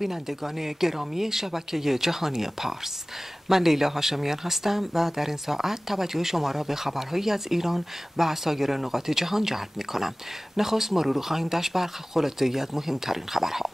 بینندگان گرامی شبکه جهانی پارس. من لیلا هاشمیان هستم و در این ساعت توجه شما را به خبرهایی از ایران و سایر نقاط جهان جلب می کنم نخست مرور خواهیم داشت بر خلاصه از مهمترین خبرها.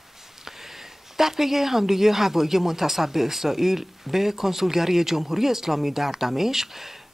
در پی حمله هوایی منتصب به اسرائیل به کنسولگری جمهوری اسلامی در دمشق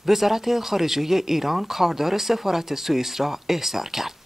وزارت خارجه ایران کاردار سفارت سوئیس را احضار کرد.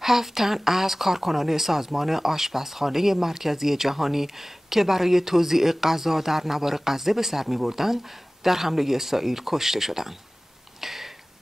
هفت تن از کارکنان سازمان آشپزخانه مرکزی جهانی که برای توزیع غذا در نوار غزه به سر می بردن در حمله اسرائیل کشته شدند.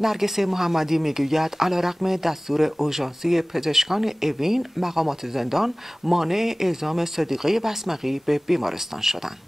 نرگس محمدی می‌گوید علیرغم دستور اوژانسی پزشکان اوین مقامات زندان مانع اعزام صدیقه بسمقی به بیمارستان شدند.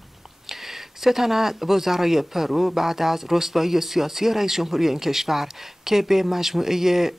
ستن وزرای پرو بعد از رسوایی سیاسی رئیس جمهوری این کشور که به مجموعه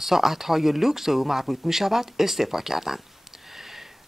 ساعتهای لوکس او مربوط می شود استعفا کردند.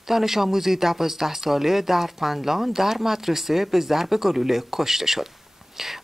دانش آموزی دوازده ساله در فنلاند در مدرسه به ضرب گلوله کشته شد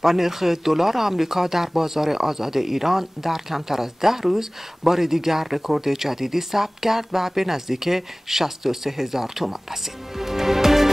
و نرخ دلار آمریکا در بازار آزاد ایران در کمتر از ده روز بار دیگر رکورد جدیدی ثبت کرد و به نزدیک 63 هزار تومان رسید.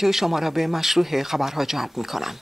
توجه شما را به مشروع خبرها جلب می کنم.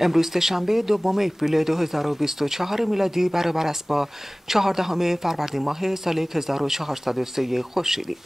امروز شنبه دوم اپریل 2024 میلادی برابر است با چهاردهم فروردین ماه سال 1403 خورشیدی.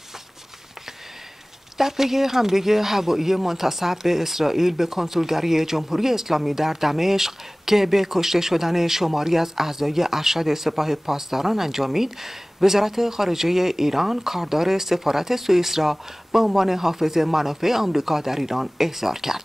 در پی حمله هوایی منتصب به اسرائیل به کنسولگری جمهوری اسلامی در دمشق که به کشته شدن شماری از اعضای ارشد سپاه پاسداران انجامید وزارت خارجه ایران کاردار سفارت سوئیس را به عنوان حافظ منافع آمریکا در ایران احضار کرد.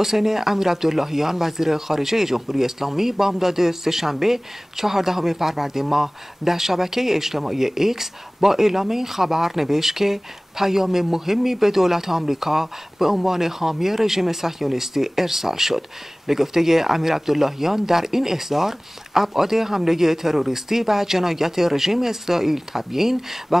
حسین امیر عبداللهیان وزیر خارجه جمهوری اسلامی بامداد سهشنبه چهاردهم فروردین ماه در شبکه اجتماعی ایکس با اعلام این خبر نوشت که پیام مهمی به دولت آمریکا به عنوان حامی رژیم صهیونیستی ارسال شد. به گفته امیر عبداللهیان در این احضار ابعاد حمله تروریستی و جنایت رژیم اسرائیل تبیین و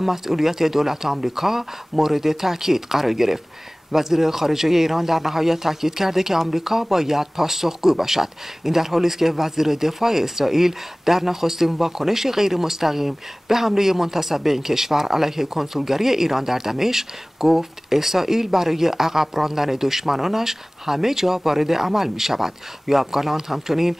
مسئولیت دولت آمریکا مورد تاکید قرار گرفت. وزیر خارجه ایران در نهایت تاکید کرده که آمریکا باید پاسخگو باشد. این در حالی است که وزیر دفاع اسرائیل در نخستین واکنش غیر مستقیم به حمله منتصب به این کشور علیه کنسولگری ایران در دمشق گفت اسرائیل برای عقب راندن دشمنانش همه جا وارد عمل می شود یا گالانت همچنین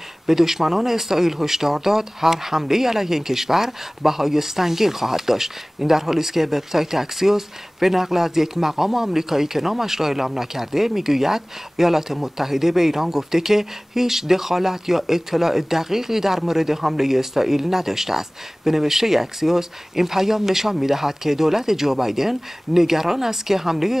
به دشمنان اسرائیل هشدار داد هر حمله علیه این کشور بهای سنگین خواهد داشت. این در حالی است که وبسایت اکسیوس به نقل از یک مقام آمریکایی که نامش را اعلام نکرده می‌گوید ایالات متحده به ایران گفته که هیچ دخالت یا اطلاع دقیقی در مورد حمله اسرائیل نداشته است. به نوشته اکسیوس این پیام نشان می‌دهد که دولت جو بایدن نگران است که حمله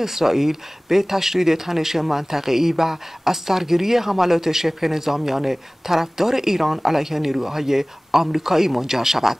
اسرائیل به تشدید تنش منطقه‌ای و از سرگیری حملات شبه نظامیان طرفدار ایران علیه نیروهای آمریکایی منجر شود.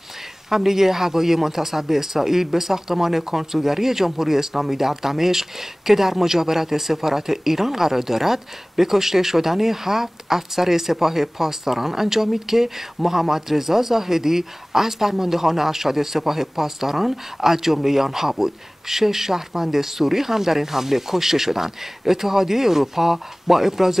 حمله هوایی منتصب به اسرائیل به ساختمان کنسولگری جمهوری اسلامی در دمشق که در مجاورت سفارت ایران قرار دارد به کشته شدن هفت افسر سپاه پاسداران انجامید که محمد رضا زاهدی از فرماندهان ارشد سپاه پاسداران از جمله آنها بود. شش شهروند سوری هم در این حمله کشته شدند. اتحادیه اروپا با ابراز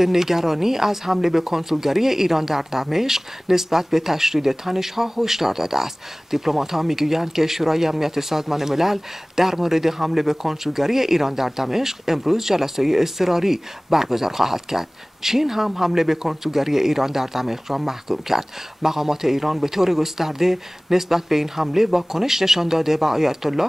نگرانی از حمله به کنسولگری ایران در دمشق نسبت به تشدید تنشها هشدار داده است. دیپلمات ها می‌گویند که شورای امنیت سازمان ملل در مورد حمله به کنسولگری ایران در دمشق امروز جلسه اضطراری برگزار خواهد کرد. چین هم حمله به کنسولگری ایران در دمشق را محکوم کرد. مقامات ایران به طور گسترده نسبت به این حمله واکنش نشان داده و آیت الله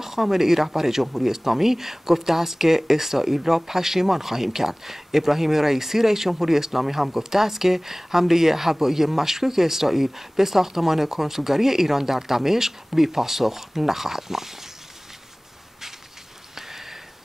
خامنه رهبر جمهوری اسلامی گفته است که اسرائیل را پشیمان خواهیم کرد. ابراهیم رئیسی رئیس جمهوری اسلامی هم گفته است که حمله هوایی مشکوک اسرائیل به ساختمان کنسولگری ایران در دمشق بی پاسخ نخواهد ماند.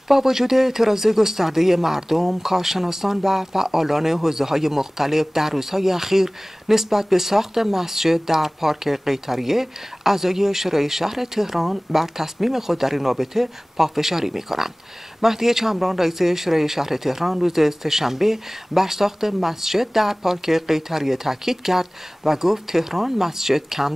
با وجود اعتراض گسترده مردم، کارشناسان و فعالان حوزه های مختلف در روزهای اخیر نسبت به ساخت مسجد در پارک قیتریه، اعضای شورای شهر تهران بر تصمیم خود در این رابطه پافشاری می کنند. مهدی چمران رئیس شورای شهر تهران روز سهشنبه بر ساخت مسجد در پارک قیتریه تاکید کرد و گفت تهران مسجد کم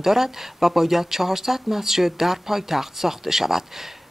دارد و باید 400 مسجد در پایتخت ساخته شود.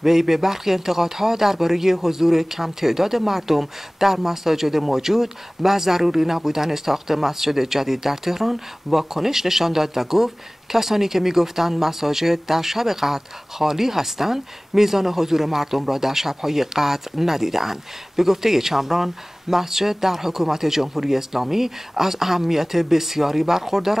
وی به برخی انتقادها درباره حضور کم تعداد مردم در مساجد موجود و ضروری نبودن ساخت مسجد جدید در تهران واکنش نشان داد و گفت کسانی که می‌گفتند مساجد در شب قدر خالی هستند میزان حضور مردم را در شبهای قدر ندیدند به گفته چمران مسجد در حکومت جمهوری اسلامی از اهمیت بسیاری برخوردار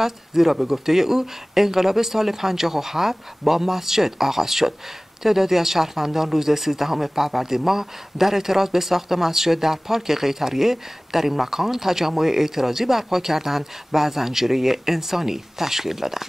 است زیرا به گفته او انقلاب سال 57 با مسجد آغاز شد. تعدادی از شهروندان روز 13 فروردین ماه در اعتراض به ساخت مسجد در پارک قیتریه در این مکان تجمع اعتراضی برپا کردند و زنجیره انسانی تشکیل دادند.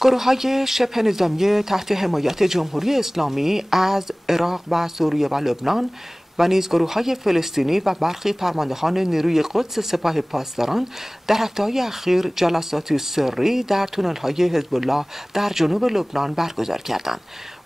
گروه های شبه نظامی تحت حمایت جمهوری اسلامی از عراق و سوریه و لبنان و نیز گروه های فلسطینی و برخی فرماندهان نیروی قدس سپاه پاسداران در هفته های اخیر جلساتی سری در تونل های حزب الله در جنوب لبنان برگزار کردند.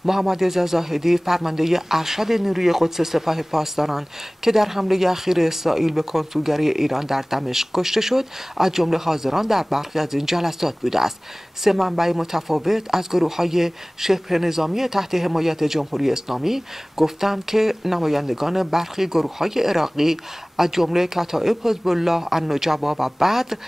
محمد رضا زاهدی فرمانده ارشد نیروی قدس سپاه پاسداران که در حمله اخیر اسرائیل به کنسولگری ایران در دمشق کشته شد از جمله حاضران در برخی از این جلسات بوده است. سه منبع متفاوت از گروه های شبه نظامی تحت حمایت جمهوری اسلامی گفتند که نمایندگان برخی گروه های عراقی از جمله کتائب حزب الله النجبا و بعد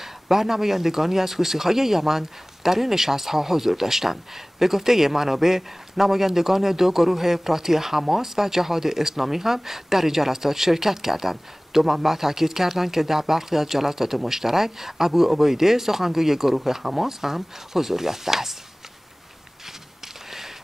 و نمایندگانی از حوسی های یمن در این نشست ها حضور داشتند به گفته منابع نمایندگان دو گروه افراطی حماس و جهاد اسلامی هم در این جلسات شرکت کردند. دو منبع تاکید کردند که در برخی از جلسات مشترک ابو عبیده سخنگوی گروه حماس هم حضور یافته است.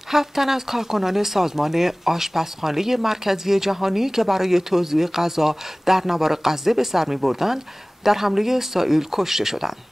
هفت تن از کارکنان سازمان آشپزخانه مرکزی جهانی که برای توزیع غذا در نوار غزه به سر می بردند در حمله اسرائیل کشته شدند.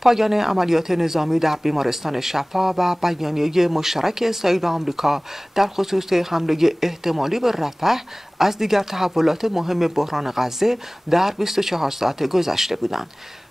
پایان عملیات نظامی در بیمارستان شفا و بیانیه مشترک اسرائیل و آمریکا در خصوص حمله احتمالی به رفح از دیگر تحولات مهم بحران غزه در 24 ساعت گذشته بودند.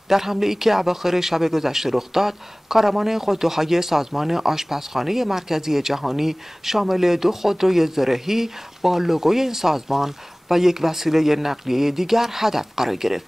در حمله ای که اواخر شب گذشته رخ داد کارمان خودروهای سازمان آشپزخانه مرکزی جهانی شامل دو خودروی زرهی با لوگوی این سازمان و یک وسیله نقلیه دیگر هدف قرار گرفت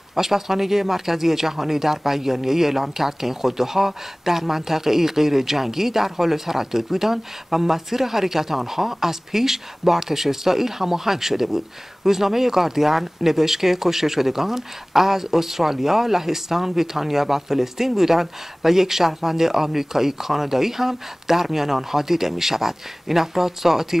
آشپزخانه مرکزی جهانی در بیانیه اعلام کرد که این خودروها در منطقه ای غیر جنگی در حال تردد بودند و مسیر حرکت آنها از پیش با ارتش اسرائیل هماهنگ شده بود روزنامه گاردین نوشت که کشته شدگان از استرالیا، لهستان، بریتانیا و فلسطین بودند و یک شهروند آمریکایی کانادایی هم در میان آنها دیده می شود. این افراد ساعتی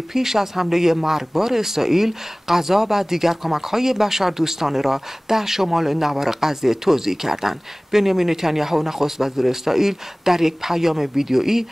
پیش از حمله مرگبار اسرائیل غذا و دیگر کمک های بشر دوستانه را در شمال نوار غزه توضیح کردند. بنیامین نتانیاهو نخست وزیر اسرائیل در یک پیام ویدیویی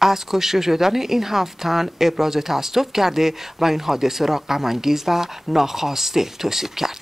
از کشته شدن این هفت تن ابراز تاسف کرده و این حادثه را غمانگیز و ناخواسته توصیف کرد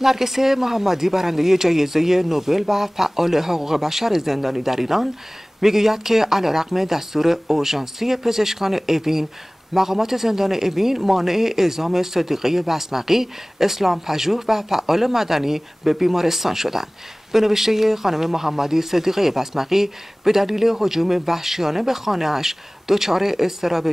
نرگس محمدی برنده جایزه نوبل و فعال حقوق بشر زندانی در ایران می‌گوید که علیرغم دستور اورژانسی پزشکان اوین مقامات زندان اوین مانع اعزام صدیقه بسمقی اسلام پژوه و فعال مدنی به بیمارستان شدند. به نوشته خانم محمدی صدیقه بسمقی به دلیل حجوم وحشیانه به خانهاش دچار استراب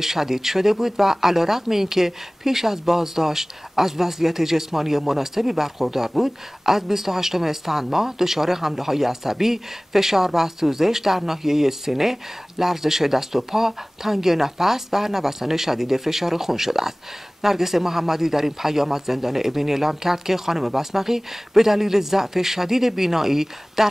شدید شده بود و علیرغم اینکه پیش از بازداشت از وضعیت جسمانی مناسبی برخوردار بود از 28 اسفند ماه دچار حمله های عصبی فشار و سوزش در ناحیه سینه لرزش دست و پا تنگ نفس و نوسان شدید فشار خون شده است. نرگس محمدی در این پیام از زندان ابین اعلام کرد که خانم بسمقی به دلیل ضعف شدید بینایی در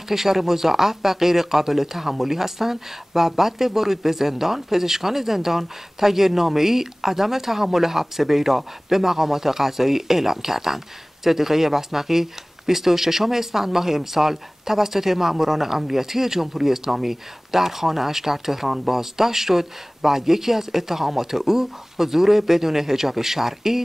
فشار مضاعف و غیر قابل تحملی هستند و بعد ورود به زندان پزشکان زندان طی ای عدم تحمل حبس وی را به مقامات قضایی اعلام کردند. صدیقه بسمقی 26 اسفند ماه امسال توسط ماموران امنیتی جمهوری اسلامی در خانهاش در تهران بازداشت شد و یکی از اتهامات او حضور بدون حجاب شرعی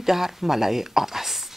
در ملع عام است.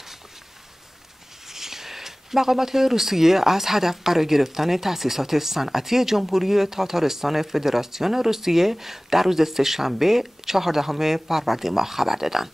مقامات روسیه از هدف قرار گرفتن تأسیسات صنعتی جمهوری تاتارستان فدراسیون روسیه در روز سهشنبه 14 فروردین ماه خبر دادند.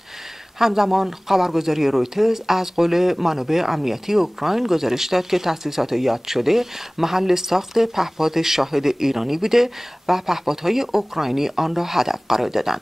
همزمان خبرگزاری رویترز از قول منابع امنیتی اوکراین گزارش داد که تأسیسات یاد شده محل ساخت پهپاد شاهد ایرانی بوده و پهپادهای اوکراینی آن را هدف قرار دادند.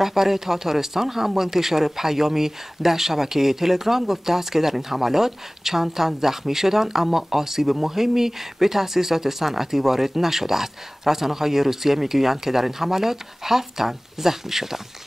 رهبر تاتارستان هم با انتشار پیامی در شبکه تلگرام گفته است که در این حملات چند تن زخمی شدند اما آسیب مهمی به تأسیسات صنعتی وارد نشده است. رسانه های روسیه می‌گویند که در این حملات هفت تن زخمی شدند.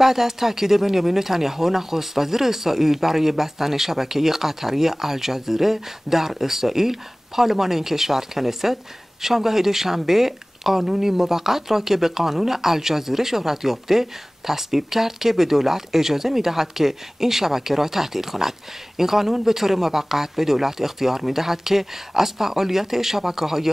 بعد از تاکید بنیامین نتانیاهو نخست وزیر اسرائیل برای بستن شبکه قطری الجزیره در اسرائیل پارلمان این کشور کنست شامگاه دوشنبه قانونی موقت را که به قانون الجزیره شهرت یافته تصویب کرد که به دولت اجازه می دهد که این شبکه را تعطیل کند. این قانون به طور موقت به دولت اختیار می دهد که از فعالیت شبکه های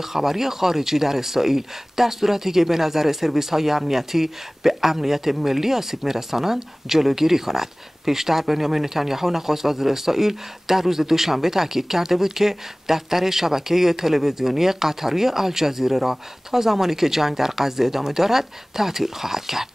خبری خارجی در اسرائیل در صورتی که به نظر سرویس های امنیتی به امنیت ملی آسیب می رسانند جلوگیری کند. پیشتر بنیامین نتانیاهو نخست وزیر اسرائیل در روز دوشنبه تاکید کرده بود که دفتر شبکه تلویزیونی قطری الجزیره را تا زمانی که جنگ در غزه ادامه دارد تعطیل خواهد کرد.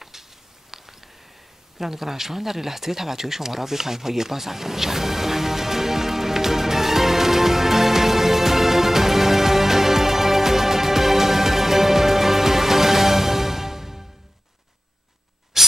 بینندگان در این لحظه توجه شما را به پیام های بازنده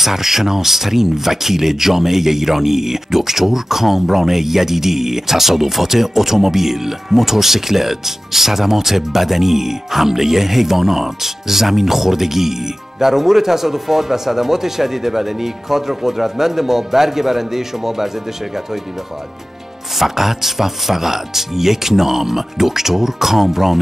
سرشناسترین وکیل جامعه ایرانی دکتر کامران یدیدی تصادفات اتومبیل موتورسیکلت صدمات بدنی حمله حیوانات زمین خوردگی. در امور تصادفات و صدمات شدید بدنی کادر قدرتمند ما برگ برنده شما بر ضد شرکت های بیمه خواهد بود. فقط و فقط یک نام دکتر کامران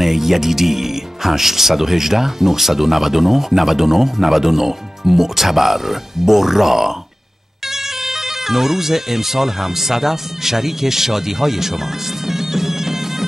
یدیدی. 818 999 99 99 معتبر برا. نوروز امسال هم صدف شریک شادی های شماست.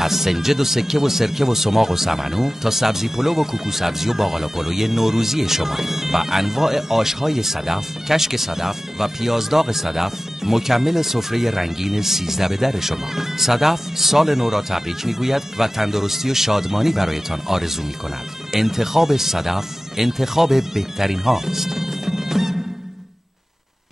از سنجد و سکه و سرکه و سماق و سمنو تا سبزی پلو و کوکو سبزی و باقالا پلوی نوروزی شما. و انواع آشهای صدف، کشک صدف و پیازداغ صدف مکمل سفره رنگین سیزده به در شما. صدف سال نو را تبریک می‌گوید و تندرستی و شادمانی برایتان آرزو می کند انتخاب صدف انتخاب بهترین هاست.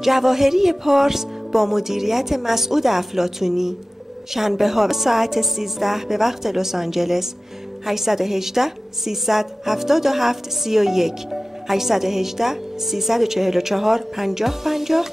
جواهری پارس با مدیریت مسعود افلاتونی شنبه ها ساعت 13 به وقت لس آنجلس. 818 377 31 818 344 50 50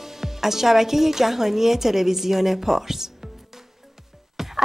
از شبکه جهانی تلویزیون پارس.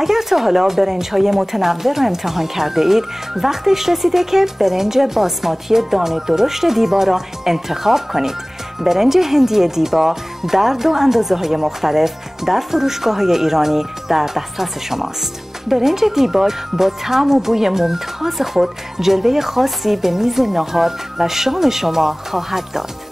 اگر تا حالا برنج های متنوع رو امتحان کرده اید وقتش رسیده که برنج باسماتی دانه درشت دیبا را انتخاب کنید. برنج هندی دیبا در دو اندازه های مختلف در فروشگاه های ایرانی در دسترس شماست. برنج دیبا با طعم و بوی ممتاز خود جلوه خاصی به میز نهار و شام شما خواهد داد.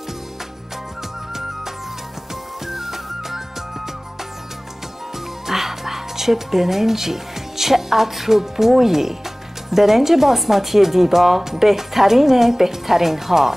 چه برنجی چه عطر و بویی برنج باسماتی دیبا بهترین بهترین ها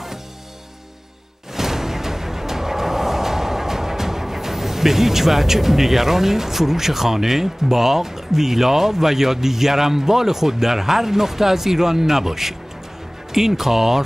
به هیچ وجه نگران فروش خانه، باغ، ویلا و یا دیگر اموال خود در هر نقطه از ایران نباشید. این کار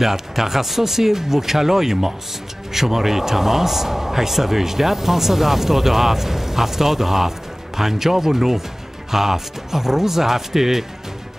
در تخصص وکلای ماست. شماره تماس 818 577 77 59 هفت روز هفته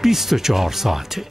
24 ساعته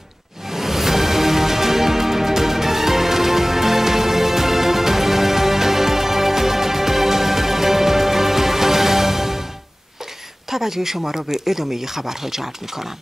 توجه شما را به ادامه خبرها جلب می کنم.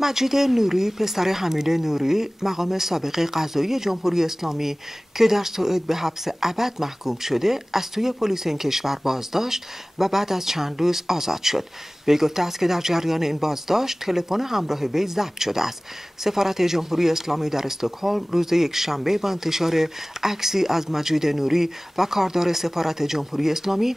مجید نوری پسر حمید نوری مقام سابق قضایی جمهوری اسلامی که در سوئد به حبس ابد محکوم شده از توی پلیس این کشور بازداشت و بعد از چند روز آزاد شد. وی گفته است که در جریان این بازداشت تلفن همراه وی ضبط شده است. سفارت جمهوری اسلامی در استکهلم روز یک شنبه با انتشار عکسی از مجید نوری و کاردار سفارت جمهوری اسلامی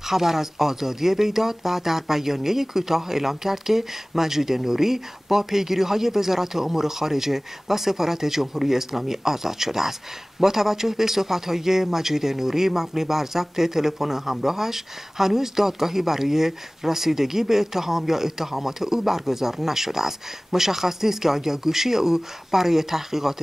خبر از آزادی وی داد و در بیانیه کوتاه اعلام کرد که مجید نوری با پیگیری های وزارت امور خارجه و سفارت جمهوری اسلامی آزاد شده است. با توجه به صحبت های مجید نوری مبنی بر ضبط تلفن همراهش هنوز دادگاهی برای رسیدگی به اتهام یا اتهامات او برگزار نشده است. مشخص نیست که آیا گوشی او برای تحقیقات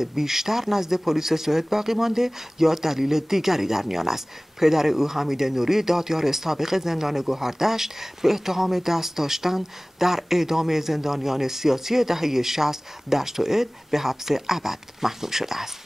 بیشتر نزد پلیس سوئد باقی مانده یا دلیل دیگری در میان است. پدر او حمید نوری دادیار سابق زندان گوهردشت به اتهام دست داشتن در اعدام زندانیان سیاسی دهه 60 در سوئد به حبس ابد محکوم شده است.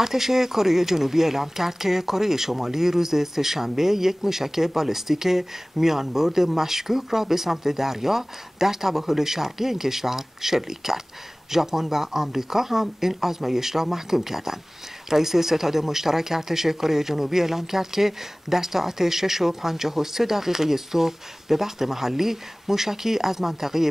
ارتش کره جنوبی اعلام کرد که کره شمالی روز سهشنبه یک موشک بالستیک میانبرد مشکوک را به سمت دریا در تباهل شرقی این کشور شلیک کرد. ژاپن و آمریکا هم این آزمایش را محکوم کردند. رئیس ستاد مشترک ارتش کره جنوبی اعلام کرد که در ساعت 6 و 53 دقیقه صبح به وقت محلی موشکی از منطقه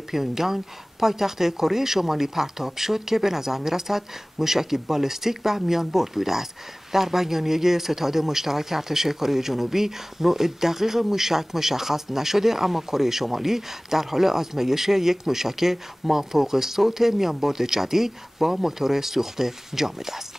پیونگانگ پایتخت کره شمالی پرتاب شد که به نظر می رسد موشکی بالستیک و میان برد بوده است. در بیانیه ستاد مشترک ارتش کره جنوبی نوع دقیق موشک مشخص نشده اما کره شمالی در حال آزمایش یک موشک مافوق صوت میانبرد جدید با موتور سوخت جامد است.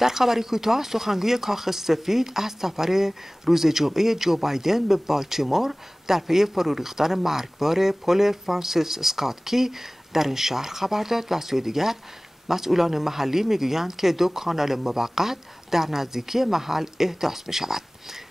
در خبری کوتاه سخنگوی کاخ سفید از سفر روز جمعه جو بایدن به بالتیمور در پی فرو ریختن مرگبار پل فرانسیس اسکاتکی در این شهر خبر داد و سوی دیگر مسئولان محلی می‌گویند که دو کانال موقت در نزدیکی محل احداث می شود.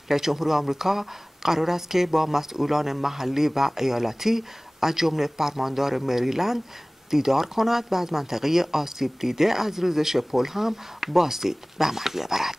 رئیس جمهور آمریکا قرار است که با مسئولان محلی و ایالتی از جمله فرماندار مریلند دیدار کند و از منطقه آسیب دیده از ریزش پل هم بازدید به عمل بیاورد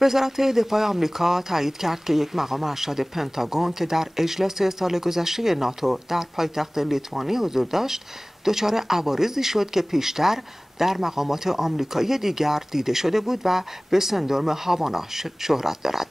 وزارت دفاع آمریکا تایید کرد که یک مقام ارشد پنتاگون که در اجلاس سال گذشته ناتو در پایتخت لیتوانی حضور داشت دچار عوارضی شد که پیشتر در مقامات آمریکایی دیگر دیده شده بود و به سندرم هاوانا شهرت دارد.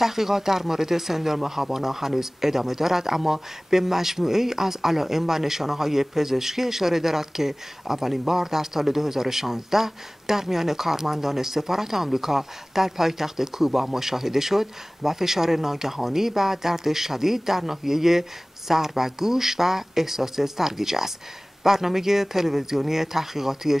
تحقیقات در مورد سندرم هاوانا هنوز ادامه دارد اما به مجموعه از علائم و نشانه های پزشکی اشاره دارد که اولین بار در سال 2016 در میان کارمندان سفارت آمریکا در پایتخت کوبا مشاهده شد و فشار ناگهانی و درد شدید در ناحیه سر و گوش و احساس سرگیجه است. برنامه تلویزیونی تحقیقاتی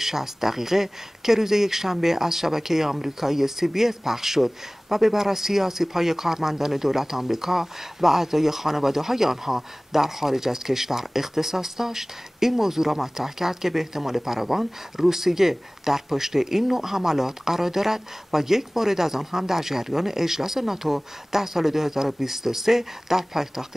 60 دقیقه که روز یک شنبه از شبکه آمریکایی سی اس پخش شد و به بررسی آسیب کارمندان دولت آمریکا و اعضای خانواده های آنها در خارج از کشور اختصاص داشت این موضوع را مطرح کرد که به احتمال فراوان روسیه در پشت این نوع حملات قرار دارد و یک مورد از آن هم در جریان اجلاس ناتو در سال 2023 در پایتخت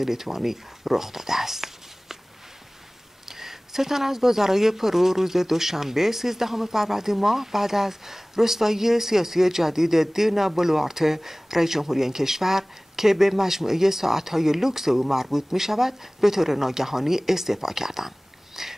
لیتوانی رخ داده است. سه تن از وزرای پرو روز دوشنبه 13 فروردین ماه بعد از رسوایی سیاسی جدید دینا بلوارته رئیس جمهوری این کشور که به مجموعه ساعتهای لوکس او مربوط می شود به طور ناگهانی استعفا کردند.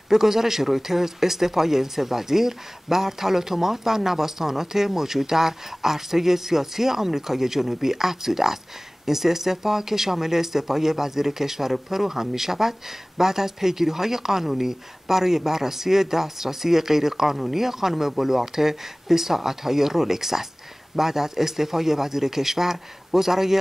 به گزارش رویترز استعفای این سه وزیر بر تلاطمات و نوسانات موجود در عرصه سیاسی آمریکای جنوبی افزوده است این سه استعفا که شامل استعفای وزیر کشور پرو هم می شود بعد از پیگیری های قانونی برای بررسی دسترسی غیرقانونی خانم بلوارته به ساعت های رولکس است. بعد از استعفای وزیر کشور وزرای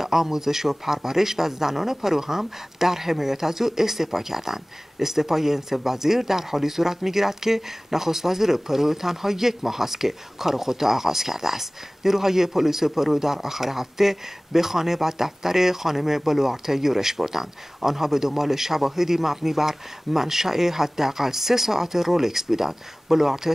آموزش و پرورش و زنان پرو هم در حمایت از او استعفا کردند. استعفای این سه وزیر در حالی صورت می‌گیرد که نخست وزیر پرو تنها یک ماه است که کار خود را آغاز کرده است. نیروهای پلیس پرو در آخر هفته به خانه و دفتر خانم بلوارته یورش بردند. آنها به دنبال شواهدی مبنی بر منشأ حداقل سه ساعت رولکس بودند. بلوارته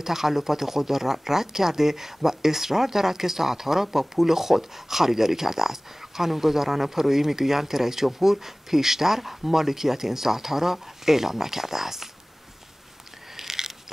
تخلفات خود را رد کرده و اصرار دارد که ساعتها را با پول خود خریداری کرده است. قانونگذاران پرویی می‌گویند که رئیس جمهور پیشتر مالکیت این ساعتها را اعلام نکرده است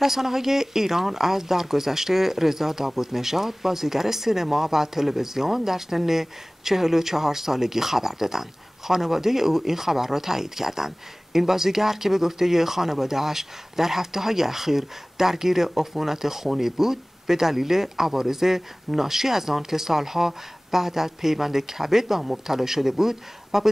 رسانه های ایران از درگذشته رضا داوود نژاد بازیگر سینما و تلویزیون در سن 44 سالگی خبر دادند. خانواده او این خبر را تایید کردند. این بازیگر که به گفته خانوادهش در هفته های اخیر درگیر عفونت خونی بود به دلیل عوارض ناشی از آن که سالها بعد از پیوند کبد با مبتلا شده بود و به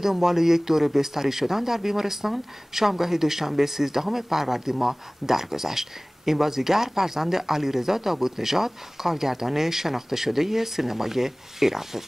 دنبال یک دور بستری شدن در بیمارستان شامگاه دوشنبه 13 فروردین ماه درگذشت. این بازیگر فرزند علیرضا داوود نژاد کارگردان شناخته شده سینمای ایران بود.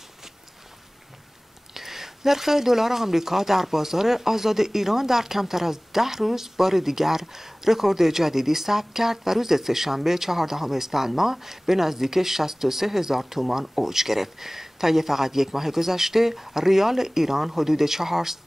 نرخ دلار آمریکا در بازار آزاد ایران در کمتر از ده روز بار دیگر رکورد جدیدی ثبت کرد و روز سهشنبه چهاردهم اسفند ماه به نزدیک 63 هزار تومان اوج گرفت. طی فقط یک ماه گذشته ریال ایران حدود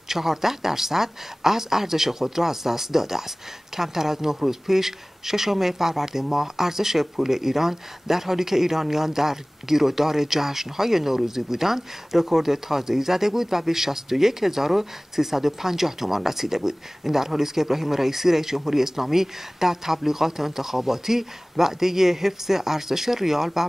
14 درصد از ارزش خود را از دست داده است. کمتر از نه روز پیش ششم فروردین ماه ارزش پول ایران در حالی که ایرانیان در گیرودار جشنهای نوروزی بودند رکورد تازه‌ای زده بود و به 61350 تومان رسیده بود. این در حالی است که ابراهیم رئیسی رئیس جمهوری اسلامی در تبلیغات انتخاباتی وعده حفظ ارزش ریال و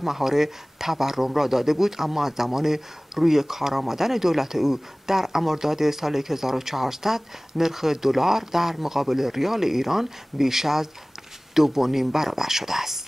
مهار تورم را داده بود اما از زمان روی کار آمدن دولت او در امرداد سال 1400 نرخ دلار در مقابل ریال ایران بیش از دو برابر شده است.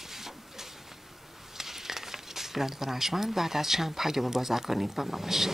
بینندگان اشمن بعد از چند پیام بازرگانی با ما باشید.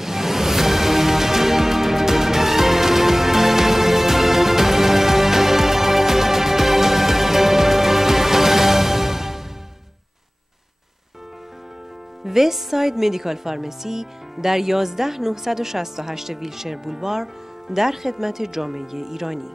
Westside Medical Pharmacy در 11 968 Wilshire Boulevard در خدمت جامعه ایرانی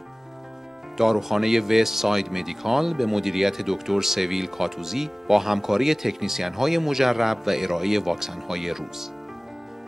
داروخانه Westside Medical به مدیریت دکتر سویل کاتوزی با همکاری تکنیسیان های مجرب و ارائه واکسن های روز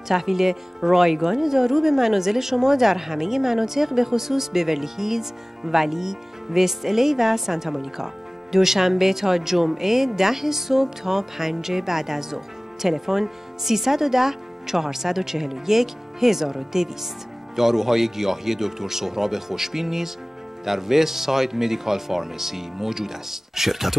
تحویل رایگان دارو به منازل شما در همه مناطق به خصوص بورلی هیلز، Valley، West LA و سانتا مونیکا. دوشنبه تا جمعه ده صبح تا پنج بعد از ظهر. تلفن 310 441 1200 داروهای گیاهی دکتر سهراب خوشبین نیز در وست ساید مدیکال فارمسی موجود است. شرکت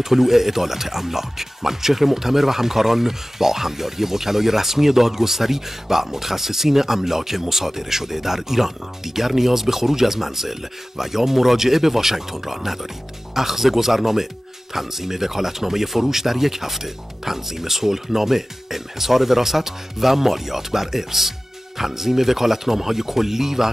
طلوع عدالت املاک منوچهر معتمر و همکاران با همیاری وکلای رسمی دادگستری و متخصصین املاک مصادره شده در ایران دیگر نیاز به خروج از منزل و یا مراجعه به واشنگتن را ندارید. اخذ گذرنامه تنظیم وکالتنامه فروش در یک هفته تنظیم صلحنامه انحصار وراست و مالیات بر ارث تنظیم وکالتنامه های کلی و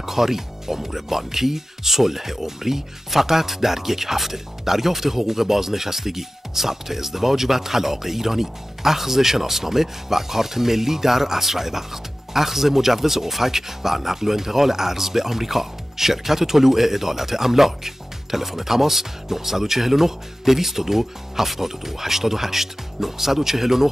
کاری. امور بانکی صلح عمری فقط در یک هفته. دریافت حقوق بازنشستگی ثبت ازدواج و طلاق ایرانی. اخذ شناسنامه و کارت ملی در اسرع وقت. اخذ مجوز افک و نقل و انتقال ارز به آمریکا. شرکت طلوع عدالت املاک. تلفن تماس 949 202 72 88 949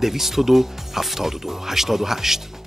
202 72 88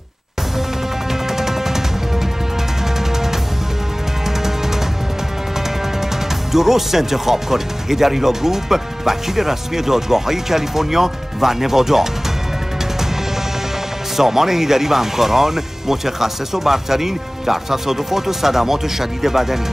درست انتخاب کنید هیدریلا گروپ وکیل رسمی دادگاه های کالیفرنیا و نوادا. سامان هیدری و همکاران متخصص و برترین در تصادفات و صدمات شدید بدنی.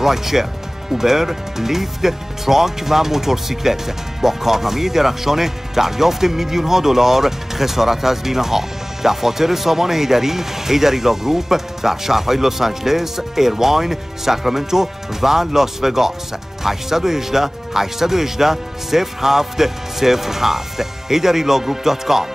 rideshare Uber، Lyft، truck و موتورسیکلت. با کارنامه درخشان دریافت میلیون ها دلار خسارت از بیمه ها دفاتر سامان هیدری Heidari Law Group در شهرهای لس آنجلس، ایرواین، ساکرامنتو و لاس وگاس. 818 818 0707 هیدریلاگروپ.com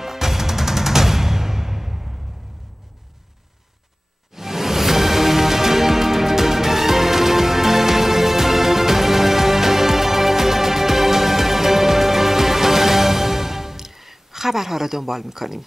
خبرها را دنبال می‌کنیم.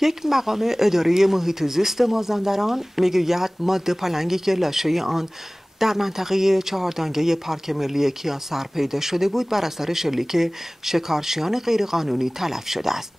یک مقام اداره محیط زیست مازندران می‌گوید ماده پلنگی که لاشه آن در منطقه چهاردانگه پارک ملی کیاسر پیدا شده بود بر اثر شلیک شکارچیان غیرقانونی تلف شده است.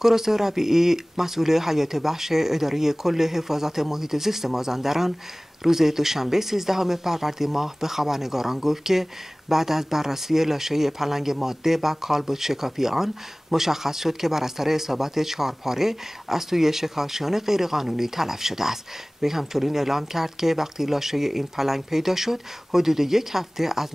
گروس ربیعی مسئول حیات بخش اداره کل حفاظت محیط زیست مازندران روز دوشنبه 13 فروردین ماه به خبرنگاران گفت که بعد از بررسی لاشه پلنگ ماده و کالبوت شکافی آن مشخص شد که بر اثر اصابت چهار پاره از توی شکارچیان غیرقانونی تلف شده است. وی همچنین اعلام کرد که وقتی لاشه این پلنگ پیدا شد حدود یک هفته از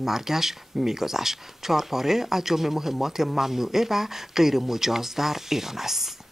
مرگش میگذشت. چهار پاره از جمله مهمات ممنوعه و غیر مجاز در ایران است.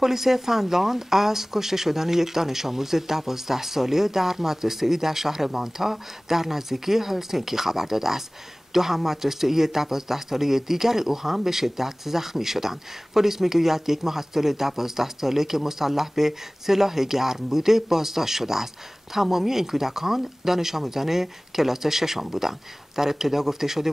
پلیس فنلاند از کشته شدن یک دانش آموز دوازده ساله در مدرسه ای در شهر مانتا در نزدیکی هلسینکی خبر داده است. دو هم مدرسه ای دوازده ساله دیگر او هم به شدت زخمی شدند. پلیس می‌گوید یک محصل دوازده ساله که مسلح به سلاح گرم بوده بازداشت شده است. تمامی این کودکان دانش آموزان کلاس ششم بودند. در ابتدا گفته شده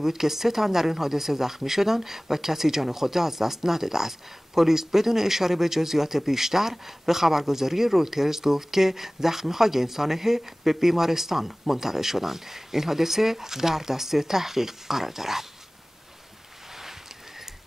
بود که سه تن در این حادثه زخمی شدند و کسی جان خود را از دست نداده است. پلیس بدون اشاره به جزئیات بیشتر به خبرگزاری رویترز گفت که زخمی های این سانحه به بیمارستان منتقل شدند. این حادثه در دست تحقیق قرار دارد.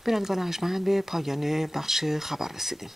بینندگان ارجمند به پایان بخش خبر رسیدیم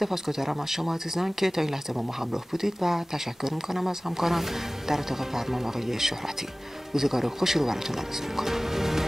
سپاسگزارم از شما عزیزان که تا این لحظه با ما همراه بودید و تشکر می‌کنم از همکارم در اتاق فرمان آقای شهرتی. روزگار خوشی رو براتون آرزو می‌کنم.